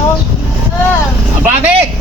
Sir. Ah, bakit?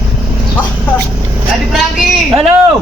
Daddy Frankie. Hello!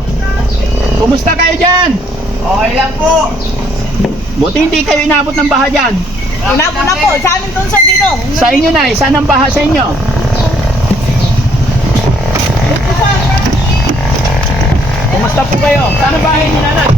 Kumusta kayo dyan? Okay lang po. Buti hindi kayo inabot ng baha dyan. Po na po. Sa amin doon sa dito. Sa inyo na Saan ang baha sa inyo? Kumusta po kayo? Saan ang bahay ni nanay?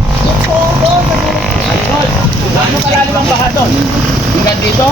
Ayun. Gaano kalalim ang baha doon? Hanggang dito?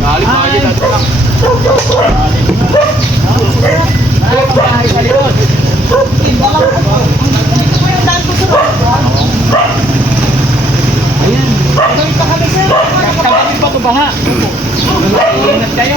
Galing pa kayo lang. Sir. Ayan. Tuloy pa kami sir. Pa ito baha. Ingat kayo.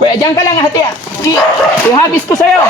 Kuya, dyan ka lang hati ah. I- Ihagis ko sa'yo.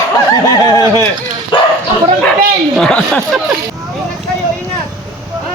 Kurang bibin. Ingat kayo, ingat. Ha?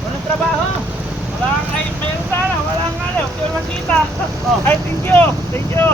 Walang trabaho. Wala kang kahit mayroon sana, wala kang hindi makita. Ay, thank you, thank you.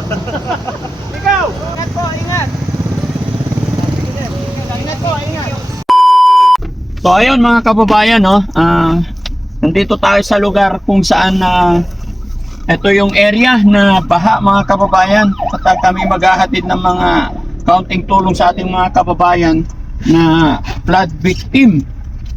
Ikaw. Ingat po, ingat. Ingat po, ingat. So ayun mga kababayan, no? Ah, nandito tayo sa lugar kung saan na ito yung area na baha mga kababayan at kami maghahatid ng mga counting tulong sa ating mga kababayan na flood victim.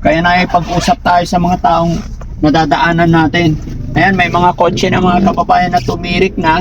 Kaya na pag-usap tayo sa mga taong nadadaanan natin. Ayan, may mga kotse na mga kababayan na tumirik na,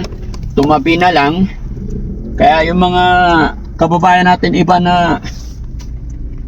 tumabi na lang. Kaya yung mga kababayan natin iba na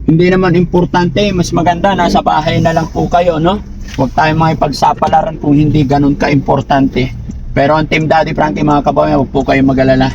hindi naman importante, mas maganda nasa bahay na lang po kayo, no? Huwag tayong makipagsapalaran kung hindi ganun ka-importante. Pero ang Team Daddy Frankie, mga kababayan, huwag po kayong mag-alala.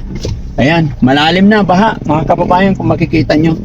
Ayan, malalim na baha, mga kababayan, kung makikita nyo.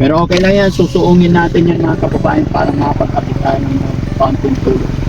Pero okay lang yan, susuungin natin yan mga kababayan para makapag-kapit tayo ng konting tulong.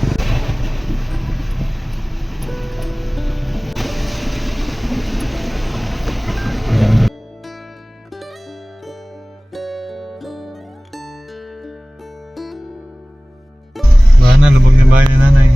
Bahay ni nanay.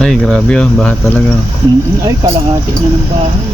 Ay, grabe oh, baha talaga. Mm, Ay, kalahati na ng bahay.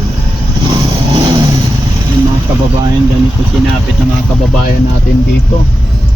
Yung mga kababayan, ganito sinapit ng mga kababayan natin dito.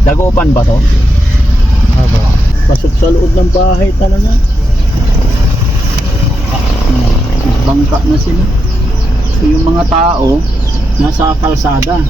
Dagopan ba to? Haba. Pasok sa loob ng bahay talaga. Bangka na sila. So yung mga tao, nasa kalsada.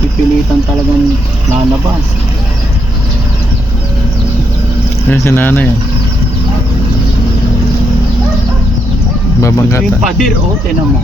Pipilitan talagang lalabas. Yan si nanay. oh. Babangga Yung padir, oh, tinan mo.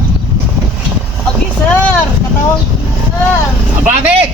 Okay sir. Katawang. Sir. Ah, bakit?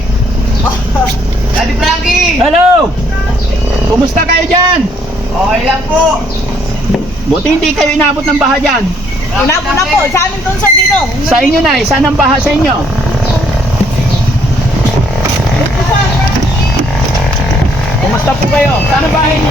Daddy Frankie. Hello! Kumusta kayo dyan? Okay lang po. Buti hindi kayo inabot ng baha dyan. Una po na po. Sa amin doon sa dito. Sa inyo na, saan ang baha sa inyo? Kumusta po kayo? Saan ang bahay ni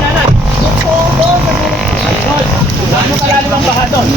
Ayun. Gaano kalalim ang baha doon?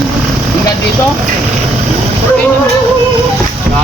Hanggang dito? Galing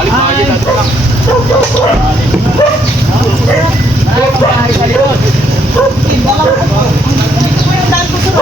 pa kayo dito lang. Po yung daan ko sir.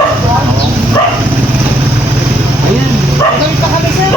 Ayan. Tuloy pa kami sir.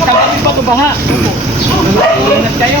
Kagabi pa ito baha. Ingat kayo.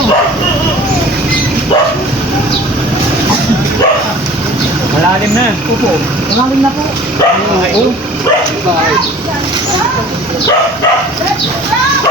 Malalim na. Upo. Malalim na po. Oo.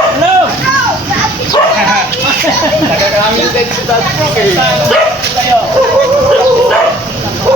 Hello! Nagkakarami yung tayo sa dati. Kayo.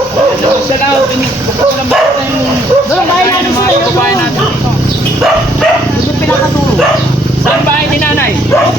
Ano siya lang, pinagpapalam natin yung Doon, bahay sila. Kababayan doon. natin. Doon pinakatulong. Saan bahay ni nanay? Pa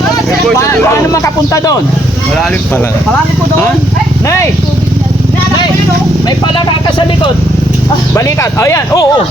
paano makapunta doon? Malalim pa lang. Malalim po doon. Nay! May palaka ka sa likod. Balikat. Ayan, oo. oo.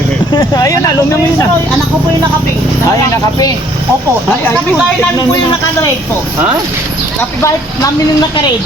Ayun na, lumingin na. Anak ko po yung nakape. Ayan, nakape. Opo. Ay, ayun. Kapibahay namin po yung na. naka-red po. Ha? Kapibahay namin yung naka-red.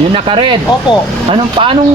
Yung naka-red. Opo. Anong, paanong,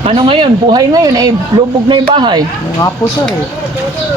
ano ngayon? Buhay ngayon, eh, lubog na yung bahay. Nga po sir eh.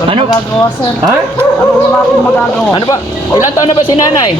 Ano Ano? magagawa sir? Ha? Ano wala pong magagawa? Ano ba? Ilan taon na ba si nanay?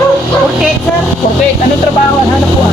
Okay sir. Okay, anong trabaho? Hanap po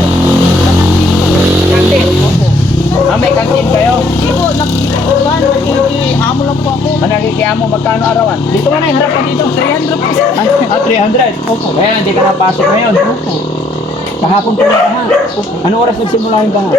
ah. Kantin. Ah, may kantin kayo? Hindi po, nakikita amo lang po ako. Ano nakikiamo? Magkano arawan? Dito nga na, harap ka dito. 300 po sir. Ah, 300? Opo. Kaya hindi ka napasok ngayon. Opo. Kahapon pa yung baha. Ano oras nagsimula yung baha?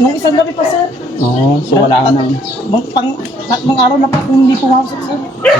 Nung isang gabi pa sir. Oo, so wala ka nang... Mag, pang, tatlong araw na po kung hindi pumasok sir.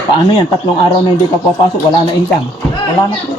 Paano yan? Tatlong araw na hindi ka papasok, wala na income. Wala na po.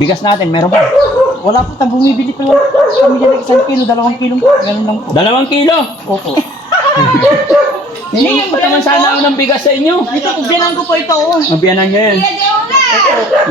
Bigas natin, meron pa. Wala po tayong bumibili pa lang kami dyan ng isang kilo, dalawang kilo. Ganun lang po. Dalawang kilo. Opo. Hihingi ko naman sana ako ng bigas sa inyo. Dito po, bilang ko po ito. Oh. Mabiyanan nyo yun.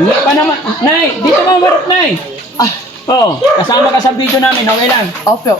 Hindi pa naman. Nay, dito ka marap, Nay. Ah, Oo, kasama ka sa video namin, okay lang. opo.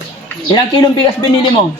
Ilang kilong bigas binili mo?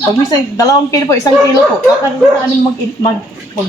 Pag minsan, dalawang kilo po, isang kilo po. Kakaroon na kami mag, mag, mag,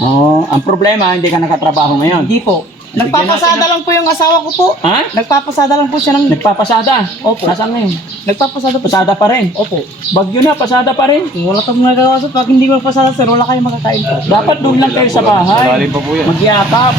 Oo, ang problema, hindi ka nakatrabaho ngayon. Hindi po. Nagpapasada lang po yung asawa ko po. Ha? Nagpapasada lang po siya ng... Nagpapasada? Opo. Nasaan ngayon? Nagpapasada po. Pasada pa rin. Opo. Bagyo na, pasada pa rin. Wala kang nagawa sir. Pag hindi magpasada sir, wala kayong makakain po. Dapat doon lang kayo sa bahay. Malalim pa po yan. Magyakap.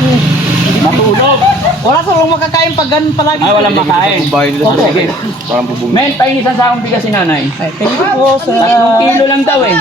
Matulog. Wala sir, walang makakain pag ganun palagi. Ay, walang makain. Bahay nila Opo. Sige. Parang bubong. Men, painisan sa akong bigas si nanay. Ay, thank you po sir. Tatlong kilo lang daw eh.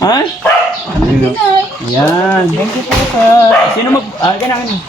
Ha? Yan. Thank you po sir. Sino mag... Ah, ganun, ganun.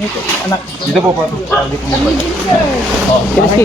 Ito, anak. Dito po pa. Dito po pa. Kristi.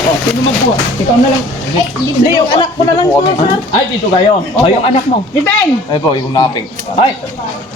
Oh, sino magbuha? Ikaw na lang. Hindi, yung anak ko na lang po sir. Ay, dito kayo. Oh, yung anak mo. Bibeng! Ay po, yung nakaping. Ay,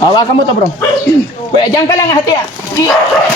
hawakan mo to bro. Pwede, diyan ka lang hati ah.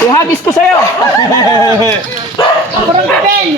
Ihagis ko sa'yo. Ako ng bibeng!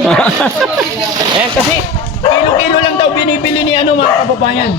eh, kasi kilo-kilo lang daw binibili ni ano mga kababayan.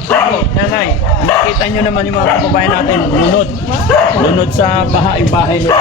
Nanay, nakita nyo naman yung mga kababayan natin, lunod. Lunod sa baha, yung bahay nila.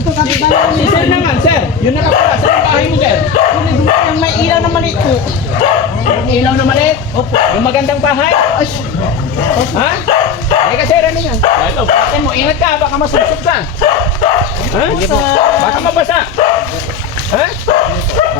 Ito kami ba na Si sir naman, sir. Yun nakapala. Saan ang bahay mo, sir? Yung may ilaw na maliit po. Ilaw na maliit? Opo. Yung magandang bahay? Ha? Eh kasi ano yan? Ito, patin mo. Ingat ka, baka masusok ka. Ha? Baka mabasa. Ha?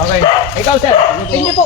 Okay. Ikaw, sir. Inyo po.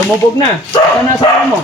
Lumubog na. Saan nasa mo?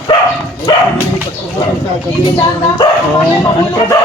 Ibiganda. Ano mo, sir?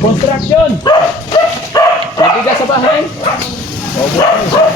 Construction. Nabigas sa bahay?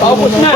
Paubos na.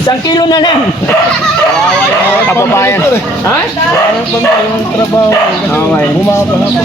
Isang kilo na lang. Yung kababayan. Ha? Okay.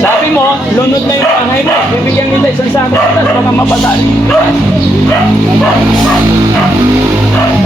Sabi mo, lunod na yung bahay mo. Bibigyan nila isang sako tapos baka mabasa.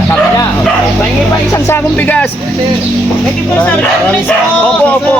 Kapila. Pahingi pa isang sakong bigas. You po sir. Opo, opo.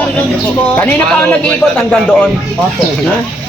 Kanina pa ako nag-iikot hanggang doon. Ha?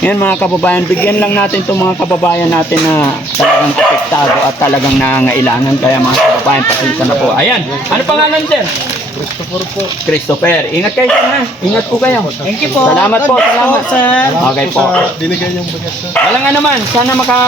Yan mga kababayan, bigyan lang natin itong mga kababayan natin na talagang apektado at talagang nangangailangan. Kaya mga kababayan, pasensya na po. Ayan, ano pangalan sir? Christopher po. Christopher. Ingat kayo sir ha. Ingat po kayo. Thank you po. Salamat po, salamat. sir. Okay po. Binigay yung bagas sa... Wala nga naman, sana maka,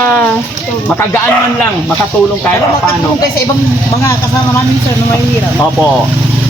makagaan man lang, makatulong kahit Ano paano. makatulong kayo sa ibang mga kasama namin sir na mahihirap. Opo.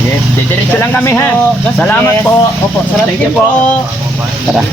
Yes, didiretso lang kami ha. Salamat po. Opo, salamat Thank you po. Tara.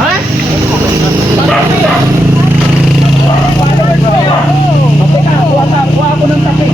Ha? Kape ka, kuha ako ng kape.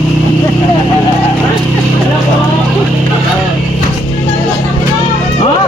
Ha?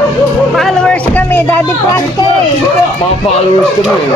Followers kami, Daddy Frankie. Mga followers eh.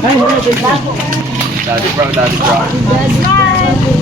Ay, thank you. Daddy Frank, Daddy Frank.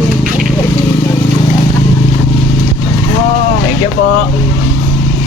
Thank you po.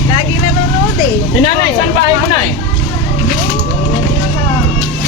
Lagi nanonood eh. Si nanay, saan bahay mo na eh?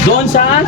Doon sa?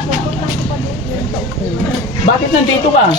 Bakit nandito ka?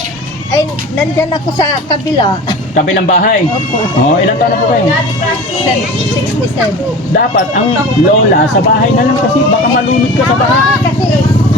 Ay, nandyan ako sa kabila. Kabilang bahay? Opo. Oh, ilang taon na po kayo? 67. Dapat ang lola sa bahay na lang kasi baka malunod ka sa bahay. Ah, kasi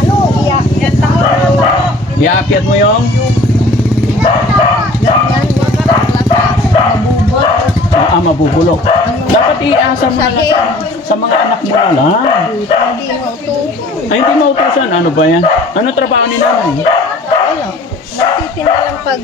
ano, iyak. Yan ako. Iakyat mo yung Yan, mabubot. ah, mabubulok. Dapat iasa mo na lang sa, sa mga anak mo na lang. Ay, hindi mautusan. Ano ba yan? Ano trabaho ni nanay? Ano, nagtitinda lang pag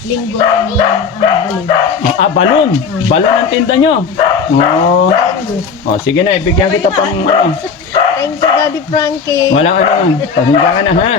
linggo ng ano, balon. Oh, ah, balon. Balon ang tinda nyo. Oh. Oh, sige na, ibigyan kita pang ano. Thank you, Daddy Frankie. Walang ano man. Pasensya ka na ha.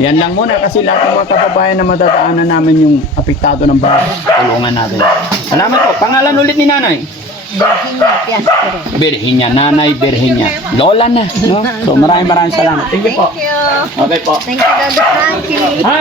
Yan lang muna kasi lahat ng mga kababayan na madadaanan namin yung apektado ng bahay. Tulungan natin. Salamat po. Pangalan ulit ni nanay. Virginia Piastro. Birhinya, nanay Birhinya. Lola na. No? So maraming maraming salamat. Thank you po. Thank you. Okay po. Thank you, Daddy Frankie. Ha?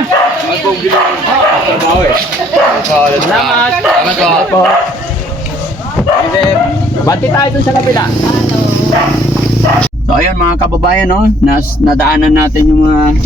Salamat. Salamat po. Po. Bati tayo dun sa kabila. So ayun mga kababayan no, nas nadaanan natin yung mga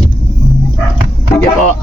Sige po,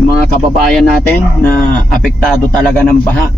yung mga kababayan natin na apektado talaga ng baha.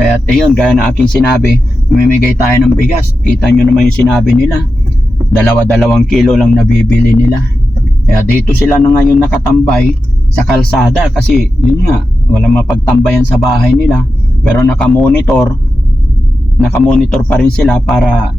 Kaya ayun, gaya na aking sinabi, mamimigay tayo ng bigas. Kita nyo naman yung sinabi nila. Dalawa-dalawang kilo lang nabibili nila. Kaya dito sila na ngayon nakatambay sa kalsada kasi yun nga, walang mapagtambayan sa bahay nila. Pero nakamonitor, nakamonitor pa rin sila para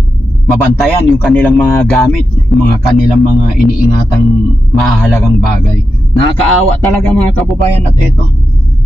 mabantayan yung kanilang mga gamit, mga kanilang mga iniingatang mahalagang bagay. Nakakaawa talaga mga kababayan at ito.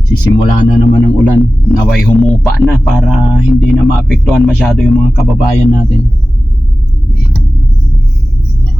Sisimula na naman ang ulan. Naway humupa na para hindi na maapektuhan masyado yung mga kababayan natin.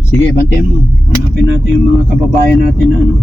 Sige, bantayan mo. Hanapin natin yung mga kababayan natin na ano.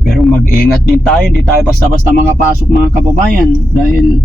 Pero mag-ingat din tayo. Hindi tayo basta-basta mga pasok mga kababayan. Dahil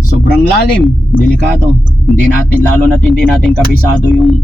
sobrang lalim, delikado. Hindi natin, lalo na hindi natin kabisado yung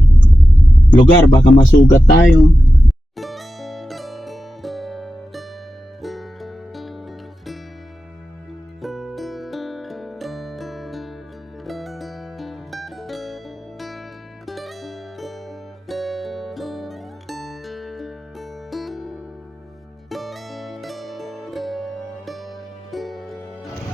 lugar, baka masugat tayo.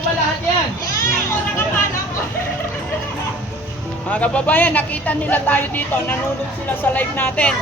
Ba lahat yan? Mga kababayan, nakita nila tayo dito, nanonood sila sa live natin.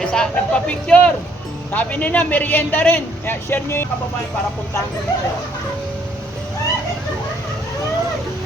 Eh, sa, nagpa-picture. Sabi nila, merienda rin. Kaya share nyo yung kababayan para puntahan nito.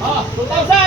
Oh, 2,000!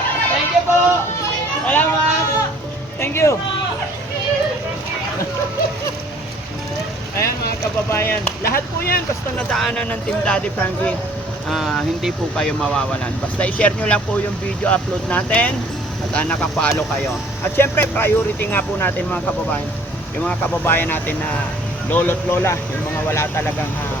Kababayan, lahat po yan basta nadaanan ng Team Daddy Frankie, ah, hindi po kayo mawawalan. Basta i-share nyo lang po yung video upload natin at uh, nakapalo kayo. At syempre, priority nga po natin mga kababayan, yung mga kababayan natin na lolo't lola, yung mga wala talagang ah,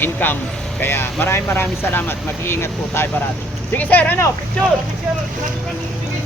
income. Kaya maraming maraming salamat. Mag-iingat po tayo parati. Sige sir, ano? Picture! Sige, sige!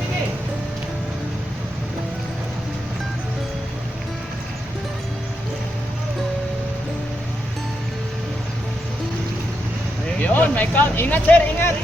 Yun, may count. Ingat sir, ingat.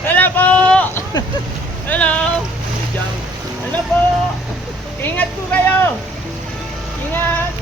Hello po. Hello. Hello po. Ingat po kayo. Ingat.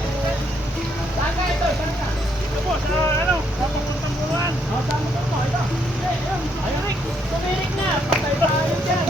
Saan ka ito? Saan ka? Ito po, sa ano, sa papuntang buwan. Oh, tama po mo. Ito. Ayun. Rick. Tumirik na. Patay tayo dyan.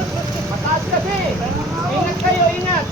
Mataas kasi. Ingat kayo, ingat.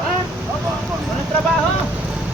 Ha? Opo, opo. Walang trabaho.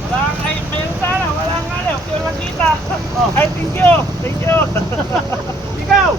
Wala kang ay, mayroon sana, wala lang kita. Oh. Thank you, thank you. Ikaw.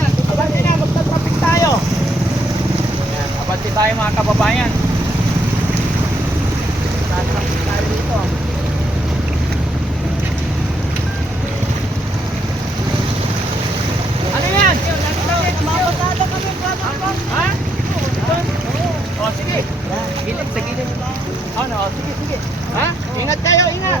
Gilid, sa gilid. Ah, oh, no. Sige, sige. Ha? Ingat kayo, ingat.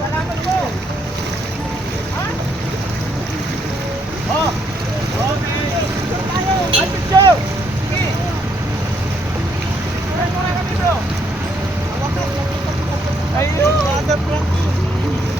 Salamat po. Ha? Oh. Okay. Let's go. Sige. Mura-mura kami, bro. Ayun, Father Frankie.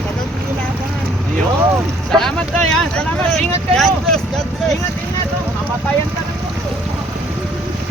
Tagang nilaban. Yun. Salamat tayo, ha? Salamat. Ingat kayo. God bless, God bless. Ingat, ingat. Oh. Namatayan ka na.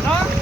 No?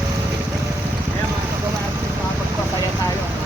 Masaya tayo.